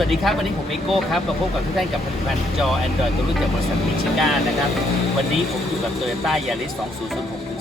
วัสดีครับ วันนี้ผมเอโก้ครับ มาพบกับทุกท่านกับผลิตภัณฑ์จอ Android ตัวรุ่นจากบริษัทมิชิก้านะครับ วันนี้ผมอยู่กับ Toyota Yaris 2006ถึง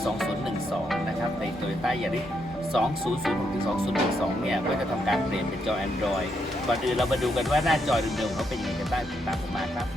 2012 นะครับ ใน Toyota Yaris 2006ถึง2012 เนี่ย ก็จะทำการเปลี่ยนเป็นจอ Android ก่อนอื่นเรามาดูกันว่าหน้าจอเดิมๆเขาเป็นยังไงกันบ้างติดตามผมมาครับ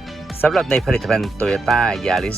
สำหรับในผลิตภัณฑ์ Toyota Yaris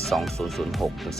2006ถึง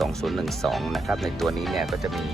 2012 นะครับ ในตัวนี้เนี่ยก็จะมี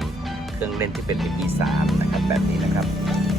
เครื่องเล่นที่เป็น MP3 นะครับแบบนี้นะครับ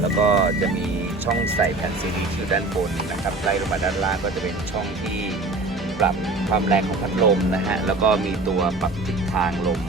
แล้วก็จะมีช่องใส่แผ่นซีดีที่อยู่ด้านบนนะครับไล่ลงมาด้านล่างก็จะเป็นช่องที่ปรับความแรงของพัดลมนะฮะแล้วก็มีตัวปรับทิศทางลม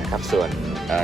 นะครับ ส่วน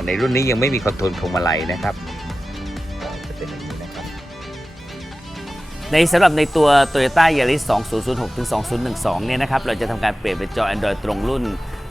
ในรุ่นนี้ยังไม่มีคอนโทรลพวงมาลัยนะครับจะเป็นอย่างนี้นะครับ ในสำหรับในตัว Toyota Yaris 2006ถึง2012 เนี่ยนะครับ เราจะทำการเปลี่ยนเป็นจอ Android ตรงรุ่น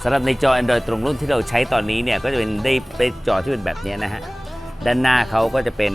สำหรับในจอ Android ตรงรุ่นที่เราใช้ตอนนี้เนี่ยก็จะเป็นได้เป็นจอที่เป็นแบบนี้นะฮะด้านหน้าเขาก็จะเป็น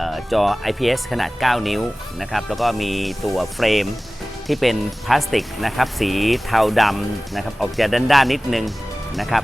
ออจอ IPS ขนาด 9 นิ้วนะครับแล้วก็มีตัวเฟรมที่เป็นพลาสติกนะครับสีเทาดำนะครับออกจากด้านๆนิดนึงนะครับ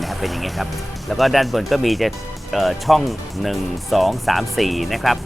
นะครับเป็นอย่างเงี้ยครับแล้วก็ด้านบนก็มีจะเอ่อช่อง 1 2 3 4 นะครับ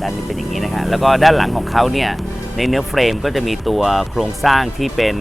ด้านนี้เป็นอย่างนี้นะฮะแล้วก็ด้านหลังของเขาเนี่ยในเนื้อเฟรมก็จะมีตัวโครงสร้างที่เป็น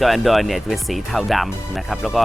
จอแอนดรอยเนี่ยจะเป็นสีเทาดำนะครับแล้วก็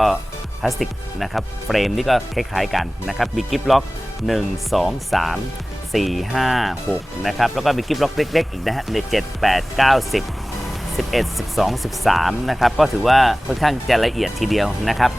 พลาสติกนะครับเฟรมนี่ก็คล้ายๆกันนะครับมีกิฟล็อก 1 2 3 4 5 6นะครับแล้วก็มีกิฟล็อกเล็กๆอีกนะฮะใน7 8 9 10 11 12 13นะครับก็ถือว่าค่อนข้างจะละเอียดทีเดียวนะครับ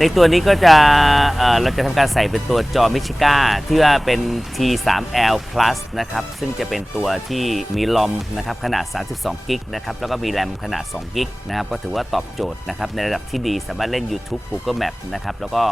ในตัวนี้ก็จะเเราจะทำการใส่เป็นตัวจอมิชิก้าที่ว่าเป็น T3L Plus นะครับ ซึ่งจะเป็นตัวที่มีลอมนะครับขนาด 32 กิกนะครับ แล้วก็มีแรมขนาด 2 กิกนะครับ ก็ถือว่าตอบโจทย์นะครับ ในระดับที่ดีสามารถเล่น YouTube Google Map นะครับ แล้วก็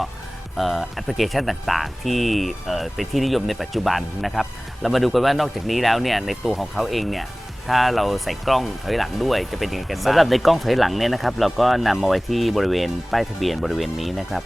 แอปพลิเคชันต่างๆ ที่เอ่เป็นที่นิยมในปัจจุบันนะครับ เรามาดูกันว่านอกจากนี้แล้วเนี่ยในตัวของเขาเองเนี่ย ถ้าเราใส่กล้องถอยหลังด้วยจะเป็นยังไงกันบ้างสำหรับในกล้องถอยหลังเนี่ยนะครับเราก็นำมาไว้ที่บริเวณป้ายทะเบียนบริเวณนี้นะครับ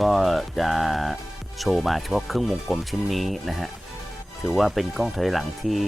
ก็จะโชว์มาเฉพาะเครื่องวงกลมชิ้นนี้นะฮะถือว่าเป็นกล้องถอยหลังที่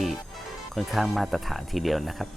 ค่อนข้างมาตรฐานทีเดียวนะครับ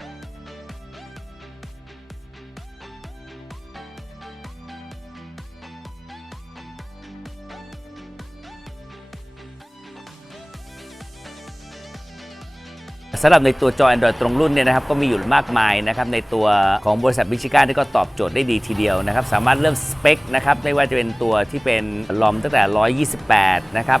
สำหรับในตัวจอ Android ตรงรุ่นเนี่ยนะครับก็มีอยู่มากมายนะครับในตัวของบริษัทมิชิก้าที่ก็ตอบโจทย์ได้ดีทีเดียวนะครับสามารถเลือกสเปคนะครับไม่ว่าจะเป็นตัวที่เป็นลอมตั้งแต่ 128 นะครับ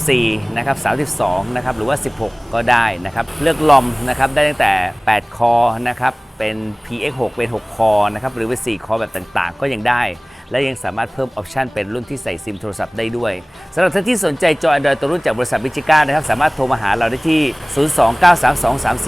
64 นะครับ 32 นะครับ หรือว่า 16 ก็ได้นะครับ เลือกลอมนะครับได้ตั้งแต่ 8 คอนะครับเป็น PX6 เป็น 6 คอนะครับหรือเป็น 4 คอแบบต่างๆ ก็ยังได้ และยังสามารถเพิ่มออปชันเป็นรุ่นที่ใส่ซิมโทรศัพท์ได้ด้วยสำหรับท่านที่สนใจจอ Android ตัวรุ่นจากบริษัทมิจิก้านะครับสามารถโทรมาหาเราได้ที่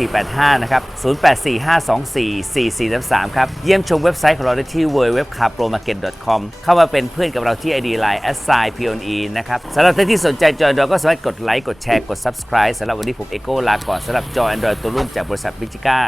029323485 นะครับ 0845244433 ครับ เยี่ยมชมเว็บไซต์ของเราได้ที่ www.carpromarket.com เข้ามาเป็นเพื่อนกับเราที่ ID Line a s s i p o n e นะครับสำหรับท่านที่สนใจจอ Android ก็สามารถกดไลค์กดแชร์กด Subscribe สำหรับวันนี้ผมเอโก้ลาก่อนสำหรับจอ Android ตัวรุ่นจากบริษัทมิจิก้า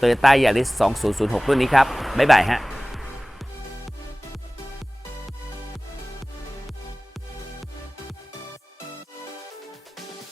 Toyota Yaris 2006 รุ่นนี้ครับ บ๊ายบายฮะ